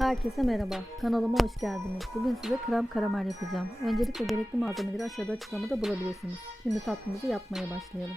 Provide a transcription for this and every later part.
Herkese merhaba. Kanalıma hoş geldiniz. Bugün size krem karamel yapacağım. Öncelikle gerekli malzemeleri aşağıda açıklamada bulabilirsiniz. Şimdi tatlımızı yapmaya başlayalım.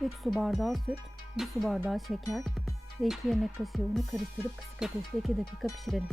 3 su bardağı süt, 1 su bardağı şeker ve 2 yemek kaşığı unu karıştırıp kısık ateşte 2 dakika pişirelim.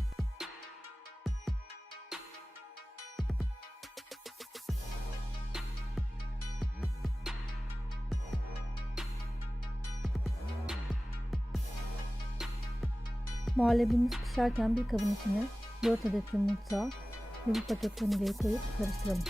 Muhallebimiz pişerken bir kabın içine 4 adet yumurta ve bir paket vanilyayı koyup karıştıralım.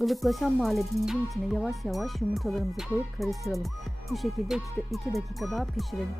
Ilıklaşan muhallebimizin içine yavaş yavaş yumurtalarımızı koyup karıştıralım. Bu şekilde 2 dakika daha pişirelim.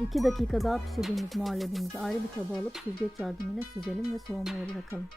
İki dakika daha pişirdiğimiz muhallebimizi ayrı bir kaba alıp süzgeç yardımıyla süzelim ve soğumaya bırakalım.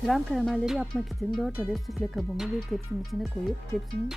Krem karamelleri yapmak için 4 adet sufle kabımı bir tepsinin içine koyup tepsinin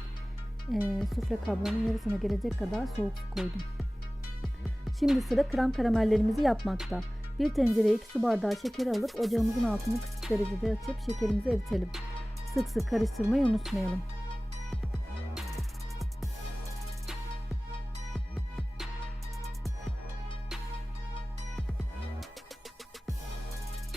e, sufle kablarının yarısına gelecek kadar soğuk su koydum. Şimdi sıra krem karamellerimizi yapmakta. Bir tencereye 2 su bardağı şekeri alıp ocağımızın altını kısık derecede açıp şekerimizi eritelim. Sık sık karıştırmayı unutmayalım.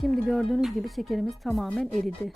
Şimdi gördüğünüz gibi şekerimiz tamamen eridi.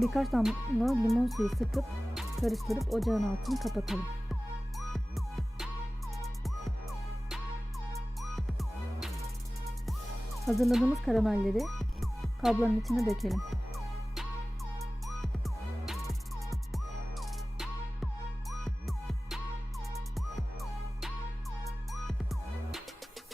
Birkaç damla limon suyu sıkıp karıştırıp ocağın altını kapatalım. Hazırladığımız karamelleri kabların içine dökelim.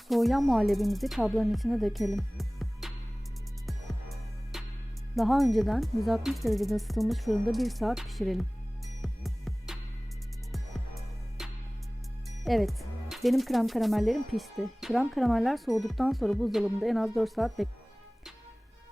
Soğuyan muhallebimizi kabların içine dökelim. Daha önceden 160 derecede ısıtılmış fırında 1 saat pişirelim. Evet, benim krem karamellerim pişti. Krem karameller soğuduktan sonra buzdolabında en az 4 saat bek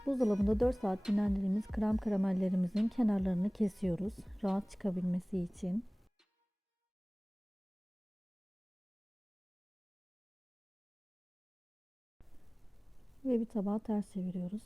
Buzdolabında 4 saat dinlendirdiğimiz krem karamellerimizin kenarlarını kesiyoruz. Rahat çıkabilmesi için. Ve bir tabağa ters çeviriyoruz.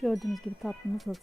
Gördüğünüz gibi tatlımız hazır.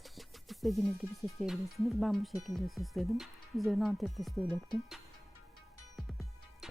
İstediğiniz gibi süsleyebilirsiniz. Ben bu şekilde süsledim. Üzerine antep fıstığı döktüm.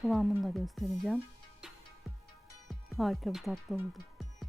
Kıvamını da göstereceğim. Harika bir tatlı oldu.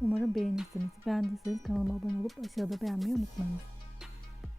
Umarım beğenirsiniz. Beğendiyseniz kanalıma abone olup aşağıda beğenmeyi unutmayın.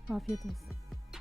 Afiyet olsun.